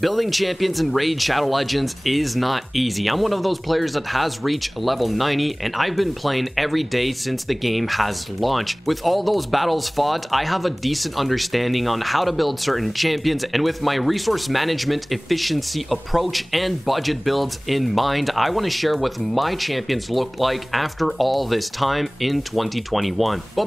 Building champions in Raid Shadow Legends is not easy. I'm one of those players that has reached level 90 and I've been playing every day since the game has launched. With all those battles fought, I have a decent understanding on how to build certain champions and with my resource management efficiency approach and budget builds in mind, I want to share what my champions look like after all this time in 2021. But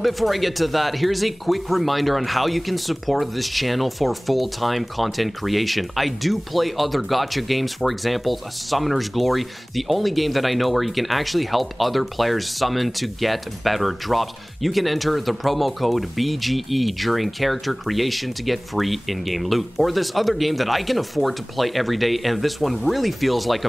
before I get to that, here's a quick reminder on how you can support this channel for full-time content creation. I do play other gacha games, for example, Summoner's Glory, the only game that I know where you can actually help other players summon to get better drops. You can enter the promo code BGE during character creation to get free in-game loot. Or this other game that I can afford to play every day, and this one really feels like a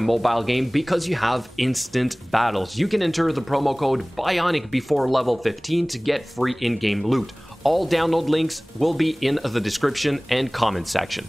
mobile game because you have instant battles. You can enter the promo code BIONIC before level 15 to get free in-game loot. All download links will be in the description and comment section.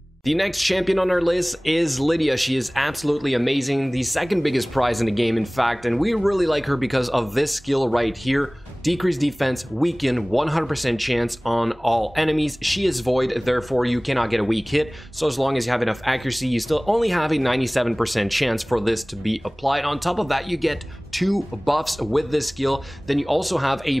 The next champion on our list is Lydia. She is absolutely amazing, the second biggest prize in the game in fact, and we really like her because of this skill right here. Decrease defense, weaken, 100% chance on all enemies. She is void, therefore you cannot get a weak hit. So as long as you have enough accuracy, you still only have a 97% chance for this to be applied. On top of that, you get two buffs with this skill. Then you also have a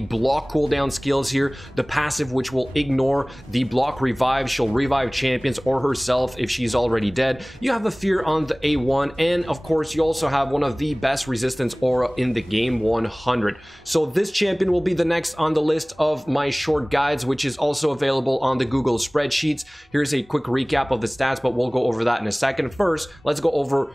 block cooldown skills here. The passive, which will ignore the block revive. She'll revive champions or herself if she's already dead. You have a fear on the A1. And of course, you also have one of the best resistance aura in the game 100. So this champion will be the next on the list of my short guides, which is also available on the Google spreadsheets. Here's a quick recap of the stats, but we'll go over that in a second. First, let's go over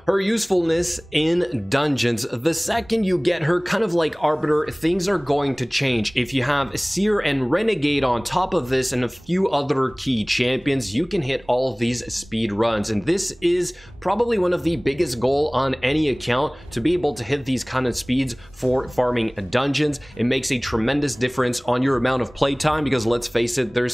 her usefulness in dungeons. The second you get her kind of like Arbiter, things are going to change. If you have Seer and Renegade on top of this and a few other key champions, you can hit all these speed runs. And this is probably one of the biggest goal on any account to be able to hit these kind of speeds for farming dungeons. It makes a tremendous difference on your amount of playtime because let's face it, there's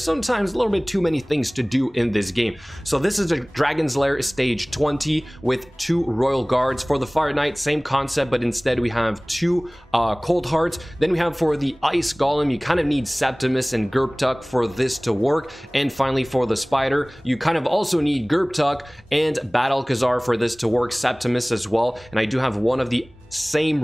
sometimes a little bit too many things to do in this game. So this is a Dragon's Lair stage 20 with two Royal Guards. For the Fire Knight, same concept, but instead we have have two uh, Cold Hearts. Then we have for the Ice Golem, you kind of need Septimus and Gurptuk for this to work. And finally for the Spider, you kind of also need Gurptuk and Bad-el-Kazar for this to work, Septimus as well. And I do have one of the same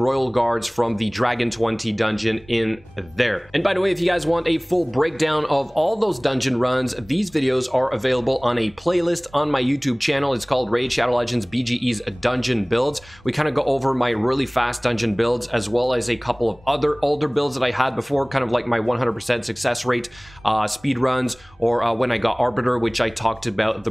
royal guards from the Dragon 20 dungeon in there. And by the way, if you guys want a full breakdown of all those dungeon runs, these videos are available on a playlist on my YouTube channel. It's called Raid Shadow Legends BGE's Dungeon Builds. We kind of go over my really fast dungeon builds as well as a couple of other older builds that I had before, kind of like my 100% success rate uh, speed runs or uh, when I got Arbiter, which I talked about the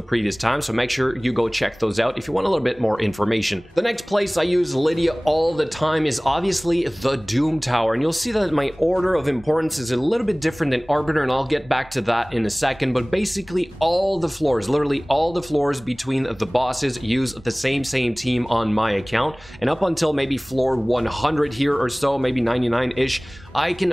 previous time. So make sure you go check those out if you want a little bit more information. The next place I use Lydia all all the time is obviously the Doom Tower. And you'll see that my order of importance is a little bit different than Arbiter, and I'll get back to that in a second. But basically, all the floors, literally all the floors between the bosses use the same, same team on my account. And up until maybe floor 100 here or so, maybe 99-ish, I can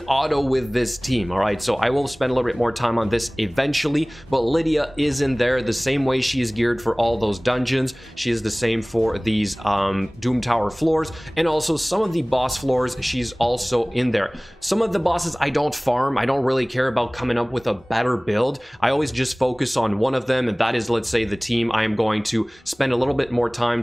auto with this team, all right? So I will spend a little bit more time on this eventually, but Lydia is in there the same way she is geared for all those dungeons. She is the same for these um, Doom Tower floors, also some of the boss floors, she's also in there. Some of the bosses I don't farm. I don't really care about coming up with a better build. I always just focus on one of them, and that is, let's say, the team I am going to spend a little bit more time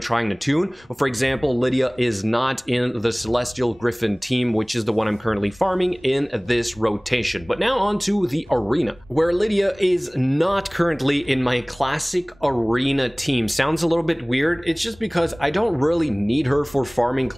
trying to tune. For example, Lydia is not in the Celestial Griffin team, which is the one I'm currently farming in this rotation. But now on to the arena, where Lydia is not currently in my classic arena team. Sounds a little bit weird. It's just because I don't really need her for farming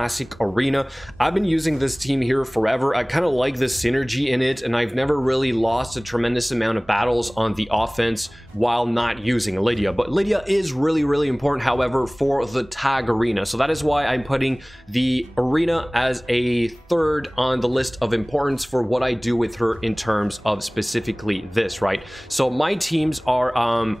arena. I've been using this team here forever. I kind of like the synergy in it, and I've never really lost a tremendous amount of battles on the offense while not using Lydia. But Lydia is really, really important, however, for the tag arena. So that is why I'm putting the arena as a third on the list of importance for what I do with her in terms of specifically this, right? So my teams are um,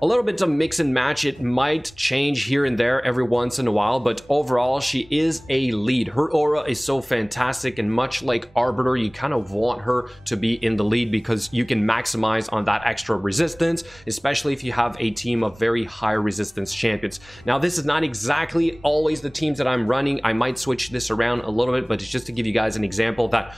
a little bit to mix and match. It might change here and there every once in a while, but overall, she is a lead. Her aura is so fantastic, and much like Arbiter, you kind of want her to be in the lead because you can maximize on that extra resistance, especially if you have a team of very high resistance champions. Now, this is not exactly always the teams that I'm running. I might switch this around a little bit, but it's just to give you guys an example that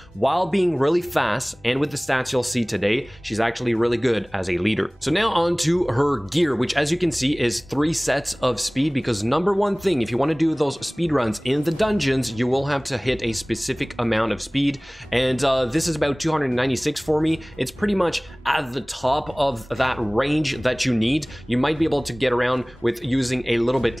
while being really fast and with the stats you'll see today, she's actually really good as a leader. So now on to her gear, which as you can see is three sets of speed because number one thing, if you want to do those speed runs in the dungeons, you will have to hit a specific amount of speed. And uh, this is about 296 for me. It's pretty much at the top of that range that you need. You might be able to get around with using a little bit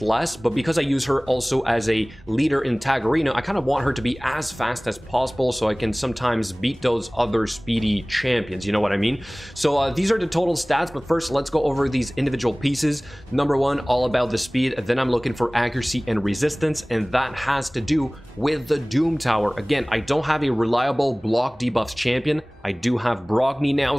less, but because I use her also as a leader in Tag Arena, I kind of want her to be as fast as possible so I can sometimes beat those other speedy champions, you know what I mean? So uh, these are the total stats, but first let's go over these individual pieces. Number one, all about the speed, then I'm looking for accuracy and resistance, and that has to do with the Doom Tower. Again, I don't have a reliable block debuffs champion, I do have Brogni now,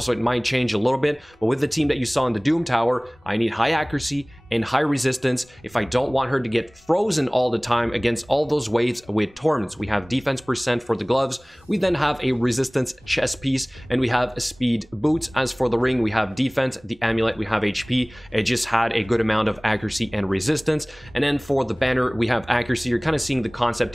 so it might change a little bit. But with the team that you saw in the Doom Tower, I need high accuracy and high resistance if I don't want her to get frozen all the time against all those waves with torments. We have defense percent for the gloves. We then have a resistance chest piece and we have a speed boots. As for the ring, we have defense, the amulet, we have HP. It just had a good amount of accuracy and resistance. And then for the banner, we have accuracy. You're kind of seeing the concept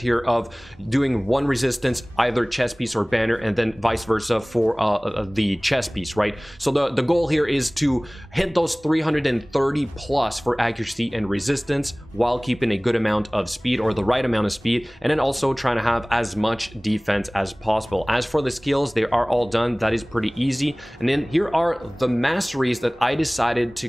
here of doing one resistance, either chest piece or banner, and then vice versa for for uh, uh, the chest piece, right? So the, the goal here is to hit those 330 plus for accuracy and resistance while keeping a good amount of speed or the right amount of speed, and then also trying to have as much defense as possible. As for the skills, they are all done. That is pretty easy. And then here are the masteries that I decided to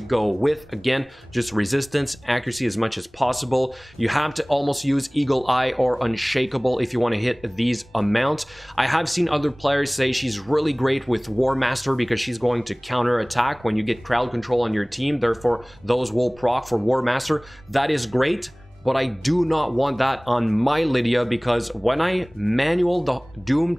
go with. Again, just resistance, accuracy as much as possible. You have to almost use Eagle Eye or Unshakable if you want to hit these amounts. I have seen other players say she's really really great with Warmaster because she's going to counter attack when you get crowd control on your team. Therefore, those will proc for Warmaster. That is great but I do not want that on my Lydia because when I manual the Doom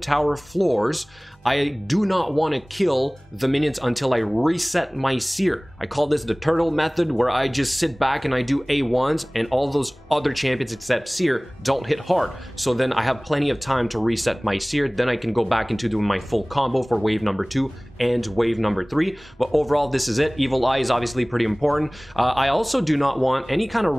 Tower floors, I do not want to kill the minions until I reset my seer. I call this the turtle method where I just sit back and I do A1s and all those other champions except seer don't hit hard. So then I have plenty of time to reset my seer. Then I can go back into doing my full combo for wave number two and wave number three. But overall, this is it. Evil Eye is obviously pretty important. Uh, I also do not want any kind of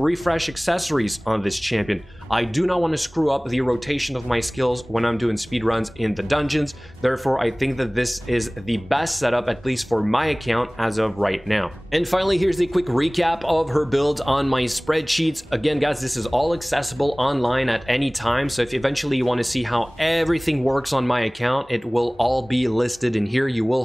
refresh accessories on this champion. I do not want to screw up the rotation of my skills when I'm doing speed runs in the dungeons. Therefore, I think that this is the best setup, at least for my account as of right now. And finally, here's a quick recap of her build on my spreadsheets. Again, guys, this is all accessible online at any time. So if eventually you want to see how everything works on my account, it will all be listed in here. You will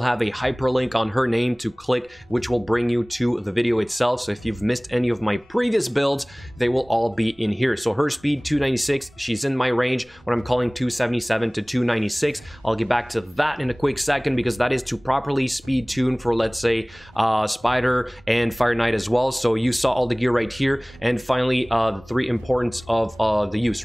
have a hyperlink on her name to click, which will bring you to the video itself. So if you've missed any of my previous builds, they will all be in here. So her speed speed 296. She's in my range, what I'm calling 277 to 296. I'll get back to that in a quick second because that is to properly speed tune for, let's say, uh, Spider and Fire Knight as well. So you saw all the gear right here. And finally, uh, the three importance of uh, the use,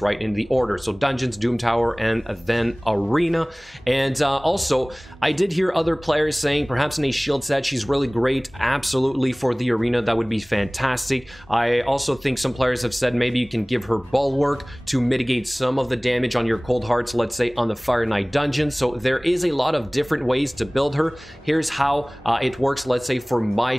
right, in the order. So Dungeons, Doom Tower, and then Arena. And uh, also, I did hear other players saying perhaps in a shield set, she's really great. Absolutely for the Arena, that would be fantastic. I also think some players have said maybe you can give her Bulwark to mitigate some of the damage on your cold hearts, let's say on the Fire Knight dungeon. So there is a lot of different ways to build her. Here's how uh, it works, let's say for my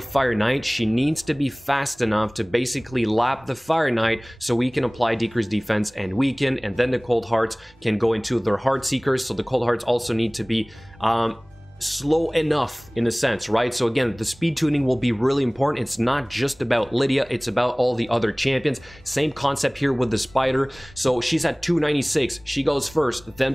Fire Knight, she needs to be fast enough to basically lap the Fire Knight so we can apply decreased defense and weaken, and then the cold hearts can go into their heart seekers. So the cold hearts also need to be um, slow enough in a sense, right? So again, the speed tuning will be really important. It's not just about Lydia, it's about all the other champions. Same concept here with the Spider. So she's at 296, she goes first, then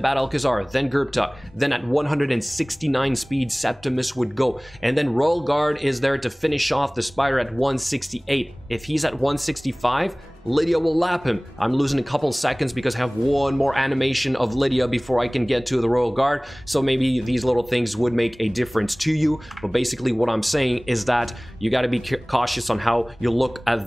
Bad-el-Kazar, then Gurptuk, then at 169 speed, Septimus would go. And then Royal Guard is there to finish off the Spider at 168. If he's at 165, Lydia will lap him. I'm losing a couple seconds because I have one more animation of Lydia before I can get to the Royal Guard. So maybe these little things would make a difference to you. But basically what I'm saying is that you got to be cautious on how you look at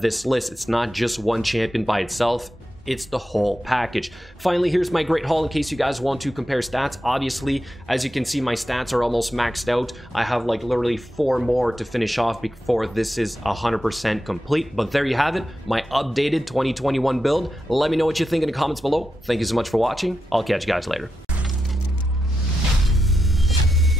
this list. It's not just one champion by itself it's the whole package. Finally, here's my Great Hall in case you guys want to compare stats. Obviously, as you can see, my stats are almost maxed out. I have like literally four more to finish off before this is 100% complete. But there you have it, my updated 2021 build. Let me know what you think in the comments below. Thank you so much for watching. I'll catch you guys later.